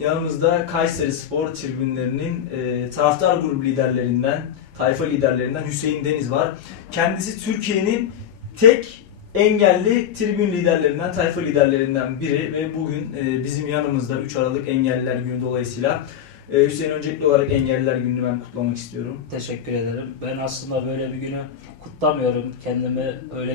yanımızda Kayseri Spor tribünlerinin e, taraftar grubu liderlerinden, tayfa liderlerinden Hüseyin Deniz var. Kendisi Türkiye'nin tek engelli tribün liderlerinden, tayfa liderlerinden biri ve bugün e, bizim yanımızda 3 Aralık Engelliler Günü dolayısıyla e, Hüseyin öncelikli olarak Engelliler Günü'nü ben kutlamak istiyorum. Teşekkür ederim. Ben aslında böyle bir günü kutlamıyorum. Kendimi öyle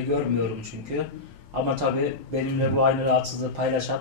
görmüyorum çünkü. Ama tabii benimle bu aynı rahatsızlığı paylaşan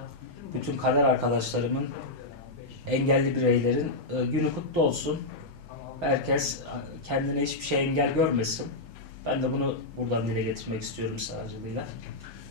bütün kader arkadaşlarımın, engelli bireylerin e, günü kutlu olsun. Herkes e, kendine hiçbir şey engel görmesin. Ben de bunu buradan dile getirmek istiyorum aracılığıyla.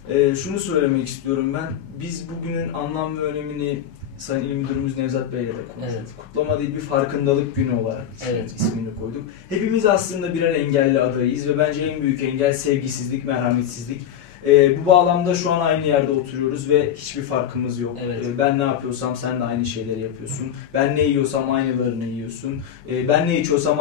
E, şunu söylemek istiyorum ben. Biz bugünün anlam ve önemini Sayın İl Müdürümüz Nevzat Bey'le de konuştuk. Evet. Kutlama değil bir farkındalık günü olarak Evet. ismini koyduk. Hepimiz aslında birer engelli adayız ve bence en büyük engel sevgisizlik, merhametsizlik. Ee, bu bağlamda şu an aynı yerde oturuyoruz ve hiçbir farkımız yok. Evet. Ee, ben ne yapıyorsam sen de aynı şeyleri yapıyorsun. Ben ne yiyorsam aynılarını yiyorsun. Ee, ben ne içiyorsam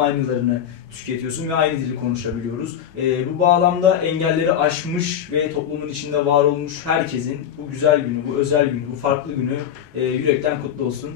aynılarını tüketiyorsun ve aynı dili konuşabiliyoruz. Ee, bu bağlamda engelleri aşmış ve toplumun içinde var olmuş herkesin bu güzel günü, bu özel günü, bu farklı günü e, yürekten kutlu olsun.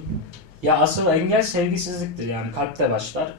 Ya asıl engel sevgisizliktir yani kalpte başlar.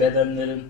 Bedenlerin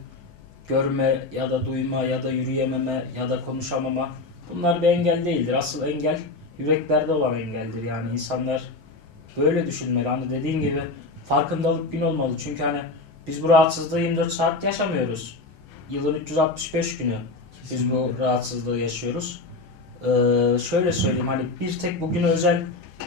görme ya da duyma ya da yürüyememe ya da konuşamama bunlar bir engel değildir. Asıl engel yüreklerde olan engeldir yani insanlar böyle düşünmeli. Hani dediğin gibi farkındalık günü olmalı çünkü hani biz bu rahatsızlığı 24 saat yaşamıyoruz. Yılın 365 günü biz bu rahatsızlığı yaşıyoruz. Ee, şöyle söyleyeyim hani bir tek bugüne özel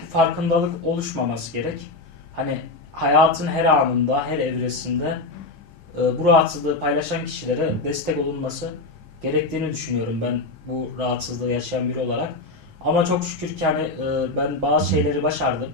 farkındalık oluşmaması gerek. Hani hayatın her anında, her evresinde e, bu rahatsızlığı paylaşan kişilere destek olunması gerektiğini düşünüyorum ben bu rahatsızlığı yaşayan biri olarak. Ama çok şükür ki hani e, ben bazı şeyleri başardım.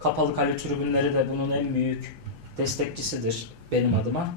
Kapalı kale tribünleri de bunun en büyük destekçisidir benim adıma.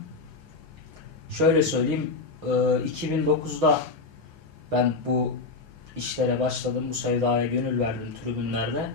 Şöyle söyleyeyim, e, 2009'da ben bu işlere başladım, bu sevdaya gönül verdim tribünlerde.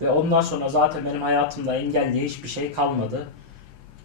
Ve ondan sonra zaten benim hayatımda engel diye hiçbir şey kalmadı.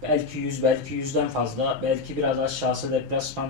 Belki 100, belki yüzden fazla, belki biraz aşağısı deplasman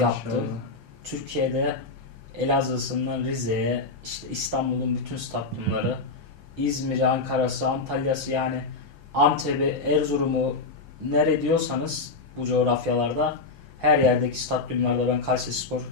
yaptım. Türkiye'de Elazığ'sından Rize'ye, işte İstanbul'un bütün stadyumları, İzmir'i, Ankara'sı, Antalya'sı yani Antep'i, Erzurum'u nere diyorsanız bu coğrafyalarda her yerdeki stadyumlarda ben Kayserispor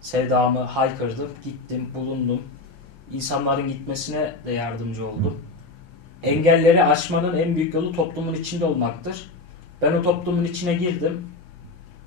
sevdamı haykırdım, gittim, bulundum. İnsanların gitmesine de yardımcı oldum. Engelleri aşmanın en büyük yolu toplumun içinde olmaktır. Ben o toplumun içine girdim.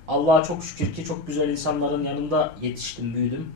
Allah'a çok şükür ki çok güzel insanların yanında yetiştim, büyüdüm.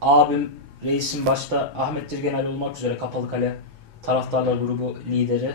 Abim, reisim başta Ahmet Dirgenel olmak üzere Kapalı Kale taraftarlar grubu lideri.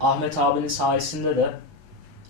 Ahmet abinin sayesinde de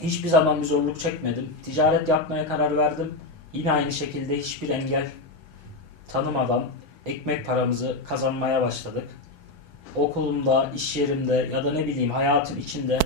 hiçbir zaman bir zorluk çekmedim. Ticaret yapmaya karar verdim. Yine aynı şekilde hiçbir engel tanımadan ekmek paramızı kazanmaya başladık. Okulumda, iş yerimde ya da ne bileyim hayatın içinde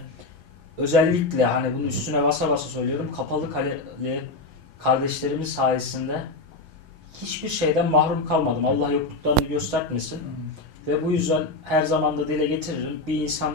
özellikle hani bunun üstüne basa basa söylüyorum kapalı kaleli kardeşlerimiz sayesinde hiçbir şeyden mahrum kalmadım. Allah yokluklarını göstermesin. Ve bu yüzden her zaman da dile getiririm. Bir insan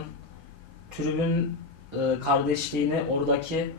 tribün e, kardeşliğini oradaki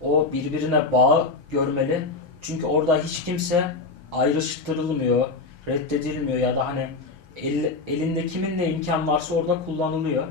o birbirine bağ görmeli. Çünkü orada hiç kimse ayrıştırılmıyor, reddedilmiyor ya da hani el, elinde kimin ne imkan varsa orada kullanılıyor.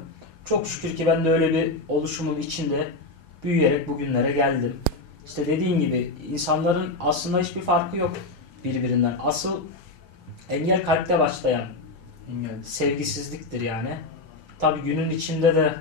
Çok şükür ki ben de öyle bir oluşumun içinde büyüyerek bugünlere geldim. İşte dediğin gibi insanların aslında hiçbir farkı yok birbirinden. Asıl engel kalpte başlayan sevgisizliktir yani. Tabi günün içinde de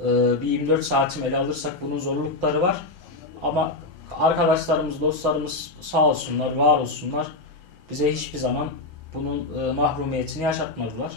e, bir 24 saatim ele alırsak bunun zorlukları var. Ama arkadaşlarımız, dostlarımız sağ olsunlar, var olsunlar. Bize hiçbir zaman bunun e, mahrumiyetini yaşatmadılar.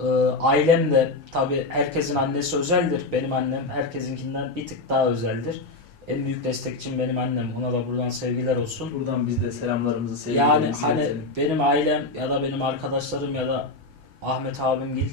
E, ailem de tabi herkesin annesi özeldir. Benim annem herkesinkinden bir tık daha özeldir. En büyük destekçim benim annem. Ona da buradan sevgiler olsun. Buradan biz de selamlarımızı, Yani sevgilerimizi hani iletelim. benim ailem ya da benim arkadaşlarım ya da Ahmet abimgil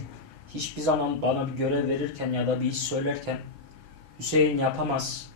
hiçbir zaman bana bir görev verirken ya da bir iş söylerken Hüseyin yapamaz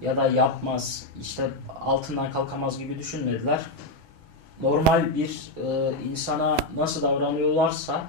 ya da yapmaz işte altından kalkamaz gibi düşünmediler. Normal bir e, insana nasıl davranıyorlarsa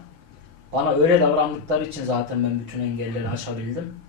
bana öyle davrandıkları için zaten ben bütün engelleri aşabildim.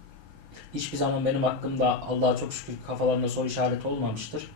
Hiçbir zaman benim hakkımda Allah'a çok şükür kafalarında soru işareti olmamıştır.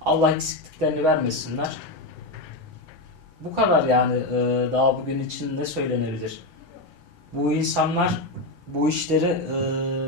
Allah eksikliklerini vermesinler. Bu kadar yani. Ee, daha bugün için ne söylenebilir? bu insanlar bu işleri e,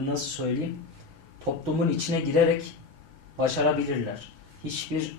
nasıl söyleyeyim toplumun içine girerek başarabilirler. Hiçbir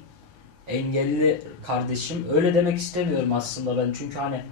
engelli kardeşim öyle demek istemiyorum aslında ben çünkü hani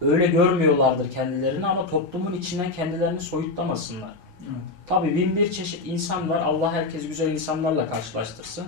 öyle görmüyorlardır kendilerini ama toplumun içinden kendilerini soyutlamasınlar. Evet. Tabii bin bir çeşit insan var. Allah herkes güzel insanlarla karşılaştırsın.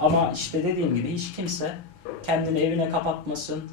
Ama işte dediğim gibi hiç kimse kendini evine kapatmasın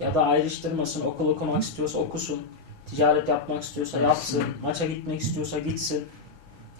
ya da ayrıştırmasın. Okul okumak istiyorsa okusun. Ticaret yapmak istiyorsa yapsın. Maça gitmek istiyorsa gitsin.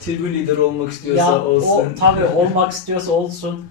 Tribün lideri olmak istiyorsa ya olsun. o tabii olmak istiyorsa olsun.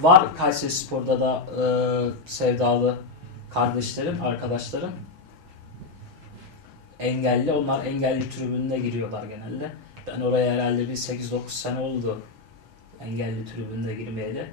Var Kayseri Spor'da da e, sevdalı kardeşlerim, arkadaşlarım. Engelli. Onlar engelli tribününe giriyorlar genelde. Ben oraya herhalde bir 8-9 sene oldu engelli tribününe girmeyeli.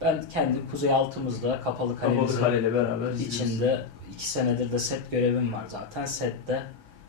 Ben kendi kuzey altımızda kapalı kalemizin beraber içinde 2 senedir de set görevim var zaten. Sette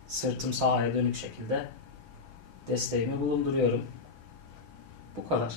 sırtım sahaya dönük şekilde desteğimi bulunduruyorum. Bu kadar.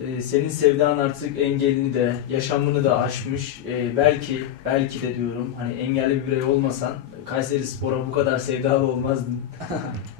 Ee, senin sevdan artık engelini de yaşamını da aşmış. Ee, belki belki de diyorum hani engelli bir birey olmasan Kayseri Spor'a bu kadar sevdalı olmazdın.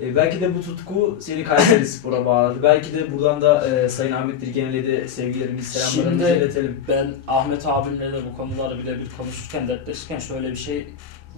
Ee, belki de bu tutku seni Kayseri Spor'a bağladı. Belki de buradan da e, Sayın Ahmet Dirgenel'e de sevgilerimizi, selamlarımızı Şimdi- iletelim. Ben Ahmet abimle de bu konuları birebir konuşurken, dertleşirken şöyle bir şey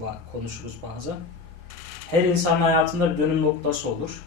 var, konuşuruz bazen. Her insan hayatında bir dönüm noktası olur.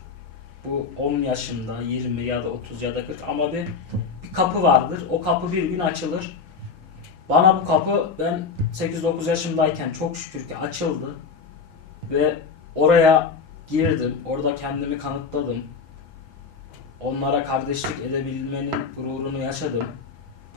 Bu 10 yaşında, 20 ya da 30 ya da 40 ama bir, bir kapı vardır. O kapı bir gün açılır. Bana bu kapı ben 8-9 yaşımdayken çok şükür ki açıldı. Ve oraya girdim. Orada kendimi kanıtladım. Onlara kardeşlik edebilmenin gururunu yaşadım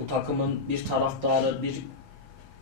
bu takımın bir taraftarı, bir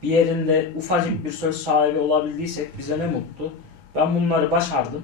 bir yerinde ufacık bir söz sahibi olabildiysek bize ne mutlu. Ben bunları başardım.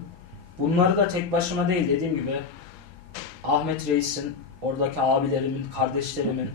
Bunları da tek başıma değil dediğim gibi Ahmet Reis'in, oradaki abilerimin, kardeşlerimin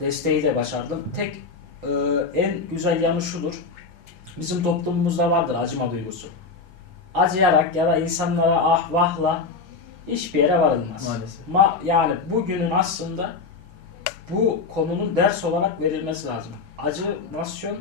desteğiyle başardım. Tek e, en güzel yanı şudur. Bizim toplumumuzda vardır acıma duygusu. Acıyarak ya da insanlara ah vahla hiçbir yere varılmaz. Maalesef. Ma yani bugünün aslında bu konunun ders olarak verilmesi lazım. Acı, nasyon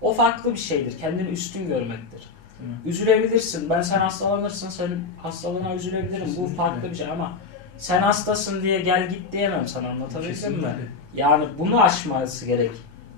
o farklı bir şeydir. Kendini üstün görmektir. Mi? Üzülebilirsin. Ben sen hastalanırsın. Senin hastalığına üzülebilirim. Bu Kesinlikle. farklı bir şey ama sen hastasın diye gel git diyemem sana anlatabildim mi? Yani bunu aşması gerek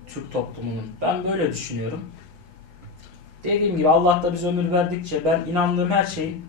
Türk toplumunun. Ben böyle düşünüyorum. Dediğim gibi Allah da biz ömür verdikçe ben inandığım her şeyin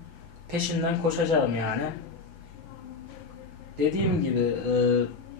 peşinden koşacağım yani. Dediğim gibi e,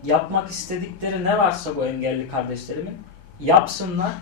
yapmak istedikleri ne varsa bu engelli kardeşlerimin yapsınlar.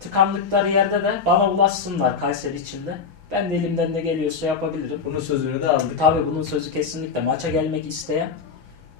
Tıkandıkları yerde de bana ulaşsınlar Kayseri içinde. Ben de elimden ne geliyorsa yapabilirim. Bunun sözünü de aldık. Tabii bunun sözü kesinlikle maça gelmek isteyen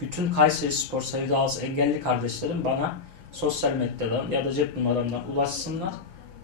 bütün Kayseri Spor sevdalısı engelli kardeşlerim bana sosyal medyadan ya da cep numaramdan ulaşsınlar.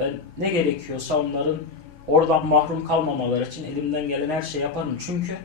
Ben ne gerekiyorsa onların oradan mahrum kalmamaları için elimden gelen her şeyi yaparım. Çünkü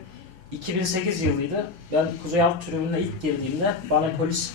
2008 yılıydı. Ben Kuzey Alt tribününe ilk girdiğimde bana polis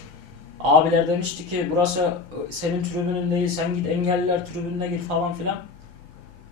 abiler demişti ki burası e, senin tribünün değil sen git engelliler tribününe gir falan filan.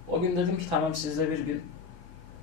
O gün dedim ki tamam sizle bir gün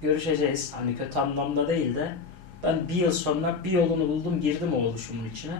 görüşeceğiz. Hani kötü anlamda değil de ben bir yıl sonra bir yolunu buldum girdim o oluşumun içine.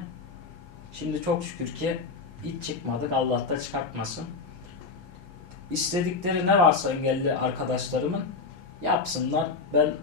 Şimdi çok şükür ki hiç çıkmadık. Allah da çıkartmasın. İstedikleri ne varsa engelli arkadaşlarımın yapsınlar. Ben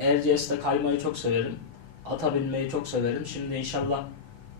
Erciyes'te kaymayı çok severim. Ata binmeyi çok severim. Şimdi inşallah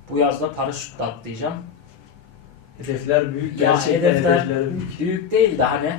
bu yazda paraşütle atlayacağım. Hedefler büyük. Ya Gerçekten hedefler hedefler büyük. Büyük değil de hani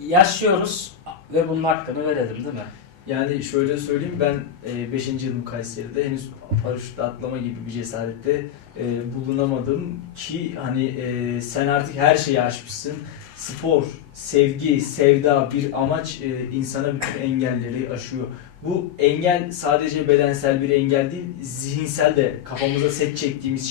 yaşıyoruz ve bunun hakkını verelim değil mi? Yani şöyle söyleyeyim ben 5. yılım Kayseri'de henüz paraşütle atlama gibi bir cesarette e, bulunamadım ki hani e, sen artık her şeyi aşmışsın. Spor, sevgi, sevda, bir amaç e, insana bütün engelleri aşıyor. Bu engel sadece bedensel bir engel değil, zihinsel de kafamıza set çektiğimiz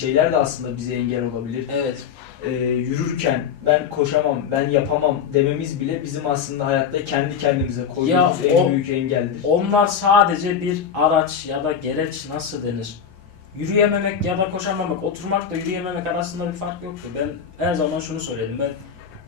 şeyler de aslında bize engel olabilir. Evet. E, yürürken ben koşamam, ben yapamam dememiz bile bizim aslında hayatta kendi kendimize koyduğumuz Ya en o- büyük engeldir. Onlar sadece bir araç ya da gereç nasıl denir? Yürüyememek ya da koşamamak, oturmakla yürüyememek arasında bir fark yoktu. Ben her zaman şunu söyledim. Ben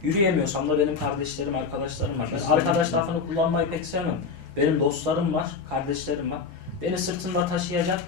yürüyemiyorsam da benim kardeşlerim, arkadaşlarım var. Ben arkadaş lafını kullanmayı pek sevmem. Benim dostlarım var, kardeşlerim var. Beni sırtında taşıyacak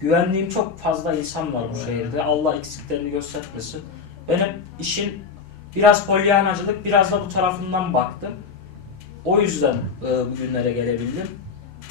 güvenliğim çok fazla insan var bu şehirde. Allah eksiklerini göstermesin. Ben hep işin biraz polyanacılık, biraz da bu tarafından baktım. O yüzden e, bugünlere gelebildim.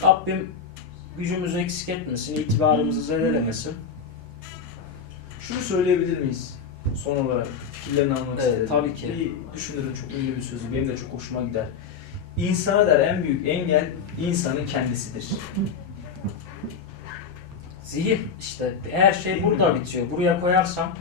Rabbim gücümüzü eksik etmesin, itibarımızı zedelemesin. Şunu söyleyebilir miyiz? Son olarak fikirlerini almak Evet, isterim. tabii ki. Bir düşünürün çok ünlü bir sözü. Benim de çok hoşuma gider. İnsana der en büyük engel insanın kendisidir. Zihin işte her şey burada bitiyor. Buraya koyarsam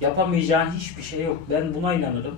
yapamayacağın hiçbir şey yok. Ben buna inanırım.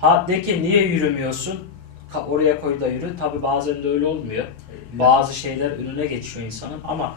Ha de ki niye yürümüyorsun? Ka- Oraya koy da yürü. Tabi bazen de öyle olmuyor. Bazı şeyler önüne geçiyor insanın ama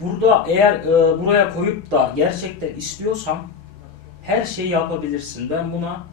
burada eğer e, buraya koyup da gerçekten istiyorsan her şeyi yapabilirsin. Ben buna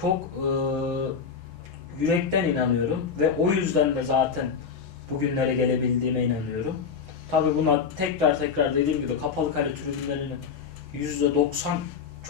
çok e, yürekten inanıyorum ve o yüzden de zaten bugünlere gelebildiğime inanıyorum. Tabi buna tekrar tekrar dediğim gibi kapalı kale tribünlerinin %90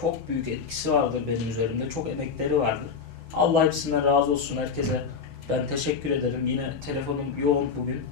çok büyük etkisi vardır benim üzerimde. Çok emekleri vardır. Allah hepsinden razı olsun herkese. Ben teşekkür ederim. Yine telefonum yoğun bugün.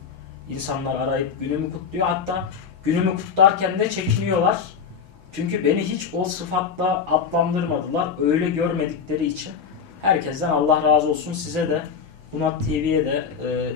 İnsanlar arayıp günümü kutluyor. Hatta günümü kutlarken de çekiniyorlar. Çünkü beni hiç o sıfatla adlandırmadılar. Öyle görmedikleri için. Herkesten Allah razı olsun. Size de Bunat TV'ye de e,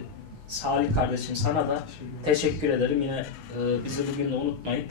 Salih kardeşim sana da teşekkür ederim. Yine e, bizi bugün de unutmayıp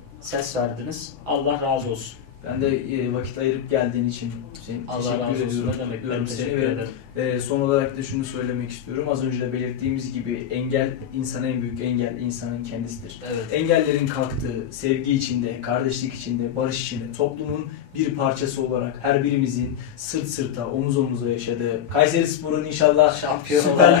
ses verdiniz. Allah razı olsun. Ben de e, vakit ayırıp geldiğin için Hüseyin Allah teşekkür razı olsun. ediyorum. Demek? Ben teşekkür ve, ederim. e, son olarak da şunu söylemek istiyorum. Az önce de belirttiğimiz gibi engel, insana en büyük engel insanın kendisidir. Evet. Engellerin kalktığı, sevgi içinde, kardeşlik içinde, barış içinde, toplumun bir parçası olarak her birimizin sırt sırta, omuz omuza yaşadığı, Kayseri Spor'un inşallah Şampiyon Süper.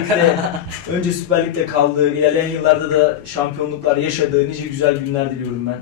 Lig'de, önce Süper Lig'de kaldığı, ilerleyen yıllarda da şampiyonluklar yaşadığı nice güzel günler diliyorum ben.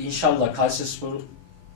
İnşallah Kayserispor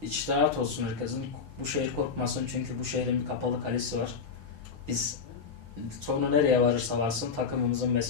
içten rahat olsun herkesin. Bu şehir korkmasın çünkü bu şehrin bir kapalı kalesi var. Biz sonu nereye varırsa varsın takımımızın ve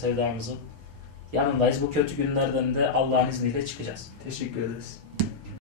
yanındayız. Bu kötü günlerden de Allah'ın izniyle çıkacağız. Teşekkür ederiz.